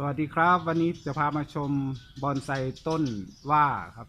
สวัสดีครับ วันนี้จะพามาชมบอนไซต้นว่าครับ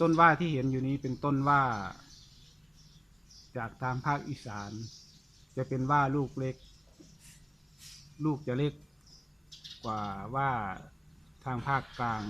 ต้นว่าที่เห็นอยู่นี้เป็นต้นว่า จากทางภาคอีสาน จะเป็นว่าลูกเล็ก ลูกจะเล็กกว่าว่าทางภาคกลาง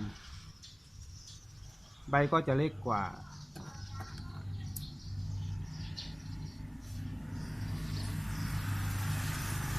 ใบก็จะเล็กกว่า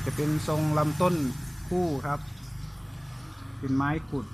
จะเป็นทรงลำต้นคู่ครับ เป็นไม้ขุด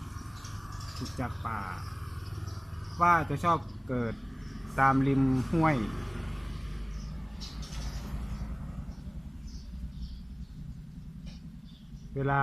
ขุดจากป่า ว่าจะชอบเกิดตามริมห้วยเวลา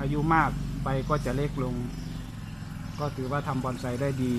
อายุมากใบก็จะเล็กลง ก็ถือว่าทำบอนไซได้ดี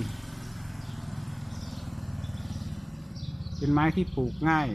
เป็นไม้ที่ปลูกง่าย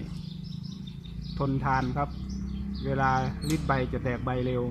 ทนทานครับ เวลารีดใบจะแตกใบเร็ว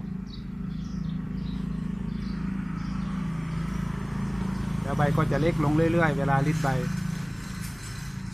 แล้วใบก็จะเล็กลงเรื่อยๆ เวลารีดใบ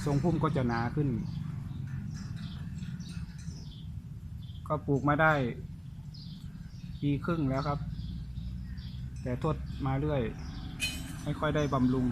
ทรงพุ่มก็จะหนาขึ้น ก็ปลูกมาได้ปีครึ่งแล้วครับ แต่ทดมาเรื่อย ไม่ค่อยได้บำรุง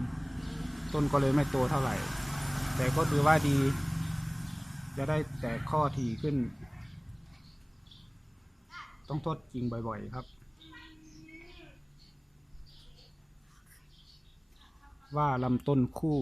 ต้นก็เลยไม่โตเท่าไหร่ แต่ก็ถือว่าดี จะได้แตกข้อถี่ขึ้น ต้องทดจริงบ่อย ๆ ครับ ว่าลำต้นคู่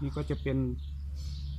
นี่ก็จะเป็น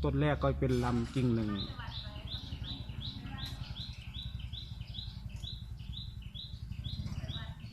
ต้นแรกก็เป็นลำกิ่งหนึ่ง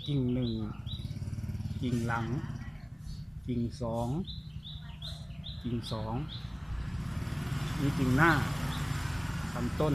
กิ่งหนึ่งกิ่งหลังกิ่งสองกิ่งสอง มีกิ่งหน้าลำต้น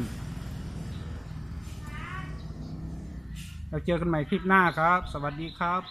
เราเจอกันใหม่คลิปหน้าครับ สวัสดีครับ